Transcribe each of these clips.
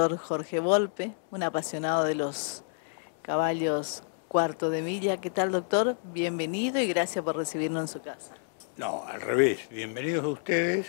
doctor Jorge Volpe, un apasionado de los caballos cuarto de milla. ¿Qué tal, doctor? Bienvenido y gracias por recibirnos en su casa. No, al revés. Bienvenidos a ustedes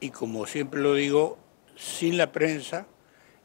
y como siempre lo digo, sin la prensa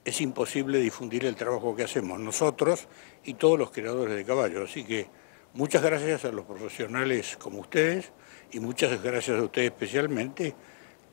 es imposible difundir el trabajo que hacemos nosotros y todos los creadores de caballos. Así que muchas gracias a los profesionales como ustedes y muchas gracias a ustedes especialmente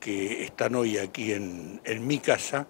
que están hoy aquí en, mi casa.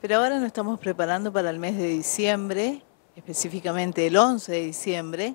Pero ahora nos estamos preparando para el mes de diciembre, específicamente el 11 de diciembre,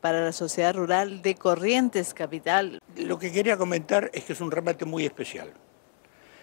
para la Sociedad Rural de Corrientes Capital. Lo que quería comentar es que es un remate muy especial.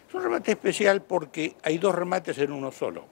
Es un remate especial porque hay dos remates en uno solo.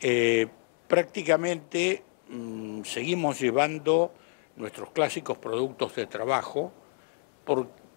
Eh, prácticamente mm, seguimos llevando nuestros clásicos productos de trabajo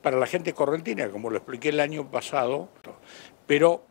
para la gente correntina, como lo expliqué el año pasado, pero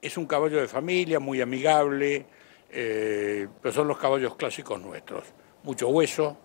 es un caballo de familia, muy amigable, eh, pero son los caballos clásicos nuestros. Mucho hueso,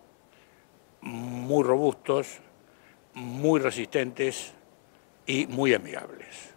muy robustos, muy resistentes y muy amigables.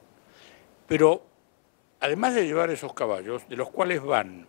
Pero además de llevar esos caballos, de los cuales van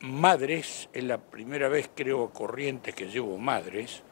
madres, es la primera vez creo corriente que llevo madres,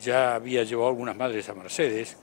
ya había llevado algunas madres a Mercedes,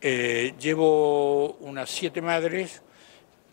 eh, llevo unas siete madres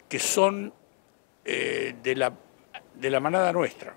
que son eh, de, la, de la manada nuestra.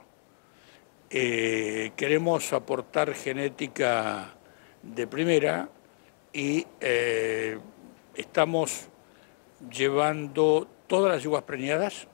Eh, queremos aportar genética de primera y eh, estamos llevando todas las yugas preñadas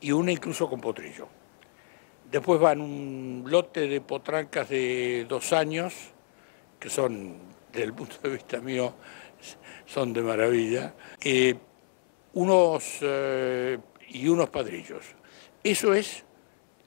y una incluso con potrillo. Después van un lote de potrancas de dos años, que son, desde el punto de vista mío, son de maravilla, unos, y unos padrillos. Eso es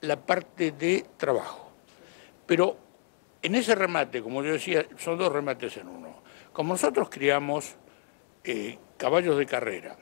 la parte de trabajo. Pero en ese remate, como yo decía, son dos remates en uno. Como nosotros criamos eh, caballos de carrera,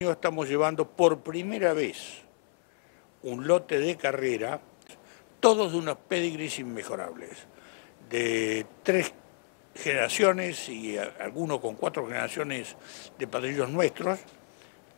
estamos llevando por primera vez un lote de carrera, todos de unos pedigrees inmejorables, de tres generaciones y algunos con cuatro generaciones de padrillos nuestros,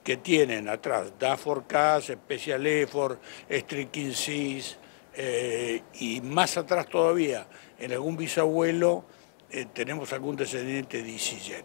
que tienen atrás Dafford Cass, Special Effort, Striking Seas, eh, y más atrás todavía, en algún bisabuelo, eh, tenemos algún descendiente de EasyJet.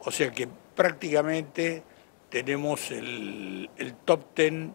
O sea que prácticamente tenemos el, top ten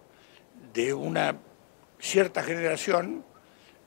de una cierta generación,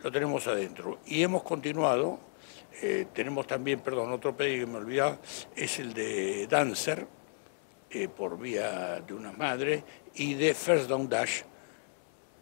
lo tenemos adentro. Y hemos continuado, eh, tenemos también, perdón, otro pedido que me olvidaba, es el de Dancer, eh, por vía de una madre y de First Down Dash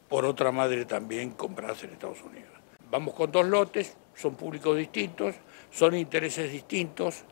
por otra madre también compradas en Estados Unidos. Vamos con dos lotes, son públicos distintos, son intereses distintos,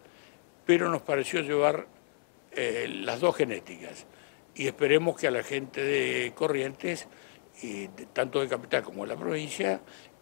pero nos pareció llevar eh, las dos genéticas y esperemos que a la gente de Corrientes, tanto de Capital como de la provincia,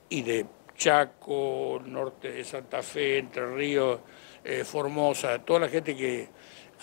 y de Chaco, norte de Santa Fe, Entre Ríos, eh, Formosa, toda la gente que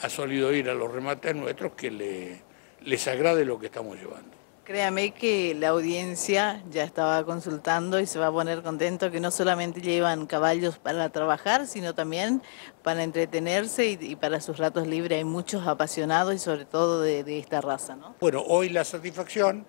ha solido ir a los remates nuestros que le, les agrade lo que estamos llevando. Créame que la audiencia ya estaba consultando y se va a poner contento que no solamente llevan caballos para trabajar, sino también para entretenerse y, para sus ratos libres. Hay muchos apasionados y sobre todo de, de, esta raza, ¿no? Bueno, hoy la satisfacción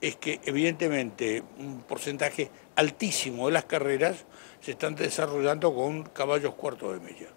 es que evidentemente un porcentaje altísimo de las carreras se están desarrollando con caballos cuartos de milla.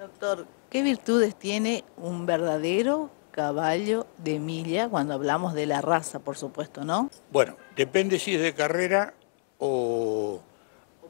Doctor, ¿qué virtudes tiene un verdadero caballo de milla cuando hablamos de la raza, por supuesto, no? Bueno, depende si es de carrera o,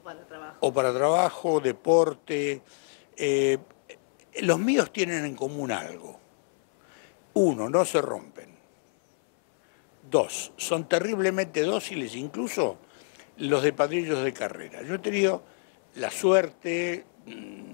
para, trabajo. o para trabajo, deporte. Eh, los míos tienen en común algo. Uno, no se rompen. Dos, son terriblemente dóciles, incluso los de padrillos de carrera. Yo he tenido la suerte, mm,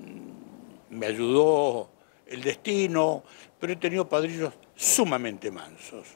me ayudó el destino, pero he tenido padrillos sumamente mansos.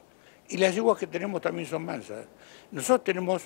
Y las yeguas que tenemos también son mansas. Nosotros tenemos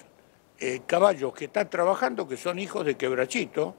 eh, caballos que están trabajando, que son hijos de quebrachito.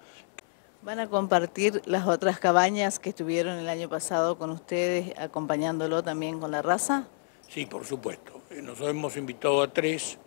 ¿Van a compartir las otras cabañas que estuvieron el año pasado con ustedes, acompañándolo también con la raza? Sí, por supuesto. Eh, nosotros hemos invitado a tres,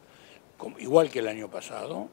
igual que el año pasado,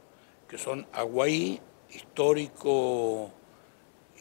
que son Aguaí, histórico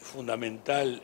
fundamental,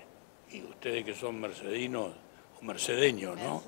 y ustedes que son mercedinos, o mercedeños, ¿no?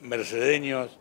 Mercedeños.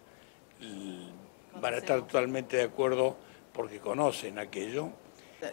van a estar totalmente de acuerdo porque conocen aquello.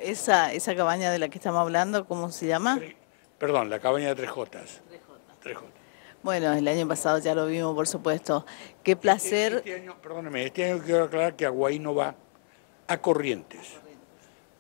Esa, esa cabaña de la que estamos hablando, ¿cómo se llama? Perdón, la cabaña de Tres Jotas. Tres Jotas. Bueno, el año pasado ya lo vimos, por supuesto. Qué placer. Este, año, perdóneme, este año quiero aclarar que Aguay no va a Corrientes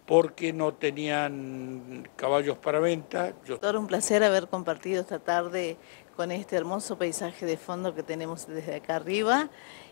porque no tenían caballos para venta. Todo un placer haber compartido esta tarde con este hermoso paisaje de fondo que tenemos desde acá arriba.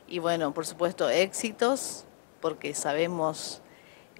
Y bueno, por supuesto, éxitos, porque sabemos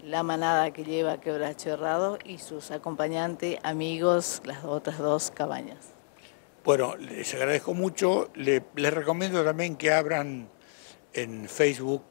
la manada que lleva Quebracho Errado y sus acompañantes, amigos, las otras dos cabañas. Bueno, les agradezco mucho. les recomiendo también que abran en Facebook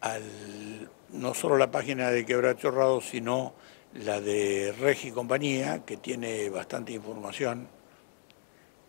al no solo la página de Quebracho Rado, sino la de Regi Compañía, que tiene bastante información,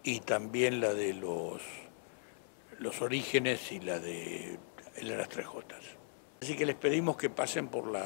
y también la de los, los orígenes y la de, las tres Jotas. Así que les pedimos que pasen por la,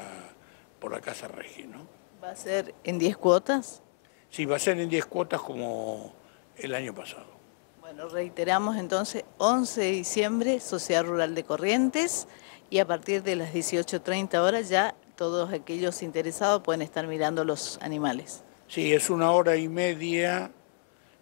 por la Casa Regi, ¿no? ¿Va a ser en 10 cuotas? Sí, va a ser en 10 cuotas como el año pasado. Bueno, reiteramos entonces, 11 de diciembre, Sociedad Rural de Corrientes, y a partir de las 18.30 horas ya todos aquellos interesados pueden estar mirando los animales. Sí, es una hora y media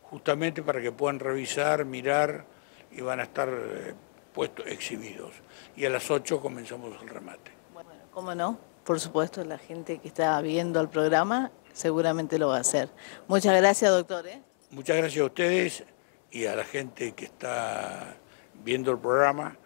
justamente para que puedan revisar, mirar y van a estar eh, puestos, exhibidos. Y a las 8 comenzamos el remate. Bueno, ¿cómo no? Por supuesto, la gente que está viendo el programa seguramente lo va a hacer. Muchas gracias, doctor. ¿eh? Muchas gracias a ustedes y a la gente que está viendo el programa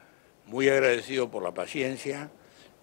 muy agradecido por la paciencia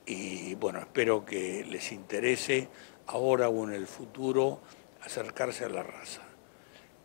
y bueno, espero que les interese ahora o en el futuro acercarse a la raza.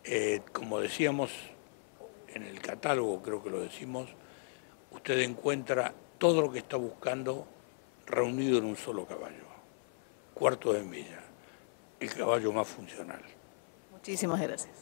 Eh, como decíamos en el catálogo, creo que lo decimos, usted encuentra todo lo que está buscando reunido en un solo caballo, cuarto de milla, el caballo más funcional. Muchísimas gracias.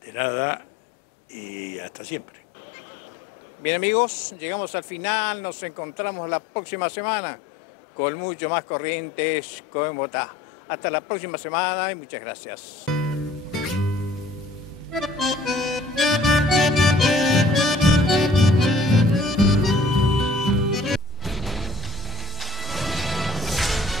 De nada y hasta siempre. Bien amigos, llegamos al final, nos encontramos la próxima semana con mucho más corrientes con Botá. Hasta la próxima semana y muchas gracias.